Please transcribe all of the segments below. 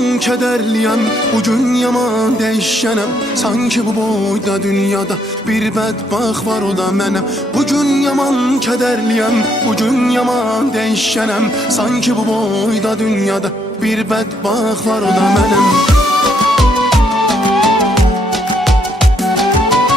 yaman kederliyem Bugün yaman değişenem. Sanki bu boyda dünyada Bir bedbaxt var o da mənim Bugün yaman kederliyem Bugün yaman değişenem. Sanki bu boyda dünyada Bir bedbaxt var o da mənim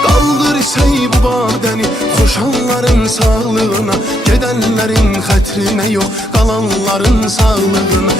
Qaldır isey bu badəni Xoşanların sağlığına. Gedənlərin xətrinə yox Qalanların sağlığına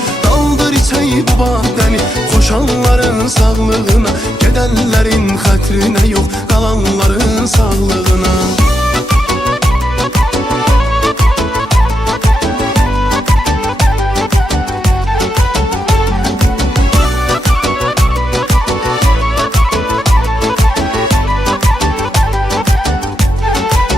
İsey bu badəni Xoşanların sağlığına Gedənlərin xətrinə yox Qalanların sağlığına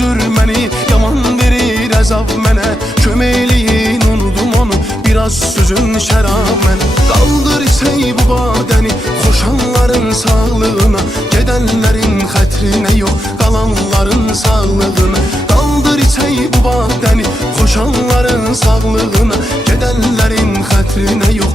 üzür məni Yaman verir əzab mənə Köməkliyin unudum onu Biraz süzün şərab mənə Qaldır isey bu badəni Xoşanların sağlığına. Gedənlərin xətrinə yox Qalanların sağlığına. Qaldır içey bu badəni Xoşanların sağlığına. Gedənlərin xətrinə yox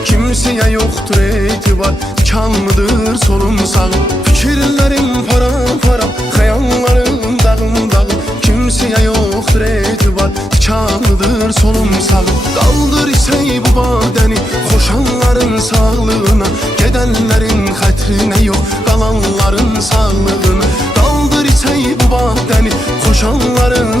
Kimseye yoktur etibar Dikanlıdır solum sağım Fikirlerim param param Hayallarım dağım dağım Kimseye yoktur etibar Dikanlıdır solum sağım Kaldır isey bu badəni Koşanların sağlığına. Gedenlerin xətrinə yox Qalanların sağlığına. Kaldır isey bu badəni Koşanların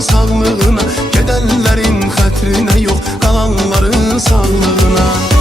sağlığına. Gedenlerin xətrinə yox Qalanların sağlığına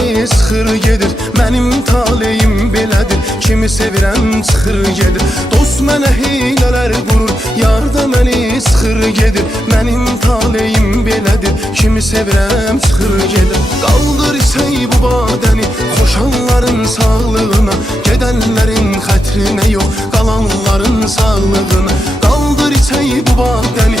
sıxır gedir Mənim taleyim belədir. Kimi sevirəm çıxır gedir. Dost mənə heylələr qurur Yarda məni sıxır gedir. Mənim taleyim belədir Kimi sevirəm çıxır gedir. Qaldır isey bu badəni Xoşanların sağlığına. Gedənlərin xətrinə yox Qalanların sağlığına. Qaldır içey bu badəni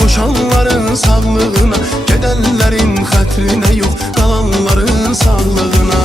Xoşanların sağlığına Gedənlərin xətrinə yox Qalanların sağlığına.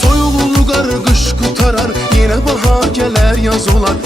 Soyuğunu qar qış qutarar Yenə bahar gələr yaz olar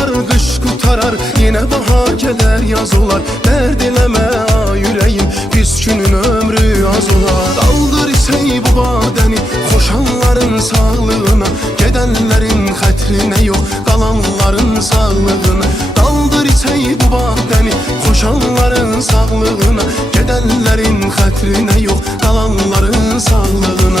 Yenə bahar gələr yaz olar Dərd eləmə ay ürəyim Pis günün ömrü az olar Qaldır isey bu badəni Xoşanların sağlığına. Gedənlərin xətrinə yox Qalanların sağlığına. Qaldır içey bu badəni Xoşanların sağlığına. Gedənlərin xətrinə yox Qalanların sağlığına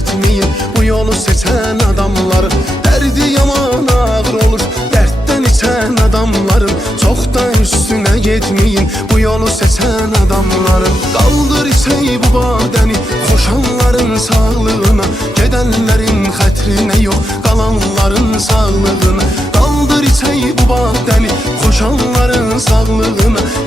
getməyin Bu yolu seçən adamların Dərdi yaman ağır olur. Dərddən içən adamların Çox da üstünə getməyin Bu yolu seçən adamların Qaldır isey bu badəni Xoşanların sağlığına Gedənlərin xətrinə yox Qalanların sağlığına Qaldır içey bu badəni Xoşanların sağlığına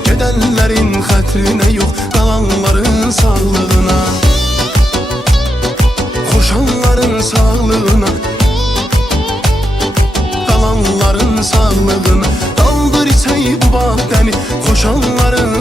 Gedənlərin xətrinə yox Qalanların sağlığına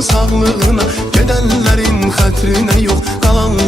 sağlığına Gedənlərin xətrinə yox Qalanların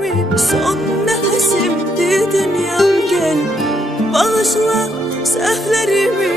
gözlərimi Son nəfəsimdir dünyam gəl Bağışla səhvlərimi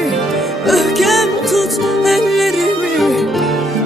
Möhkəm tut əllərimi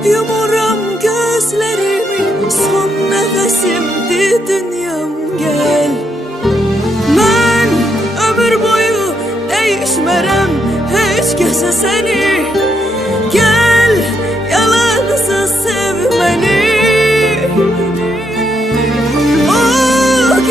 Yumuram gözlərimi Son nəfəsimdir dünyam gəl Mən ömür boyu dəyişmərəm heç kəsə səni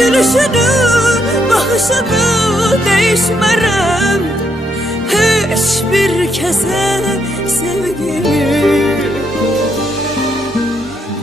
gülüşünü, baxışını dəyişmərəm Heç bir kəsə sevgimi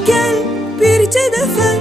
Gəl bircə dəfə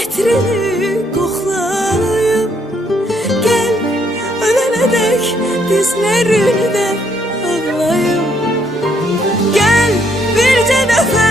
ətrini qoxlayım Gəl ölənə dək dizlərində ağlayım Gəl bircə dəfə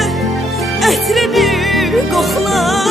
ətrini qoxlayım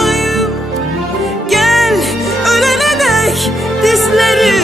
dizlərində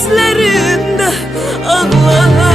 dizlərində ağlayım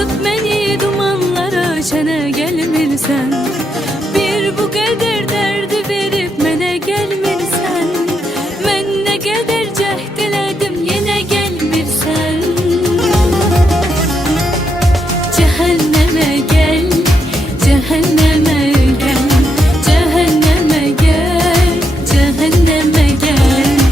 Atıp beni dumanlara çene gelmirsen